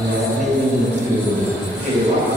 呃那个那个那个个配方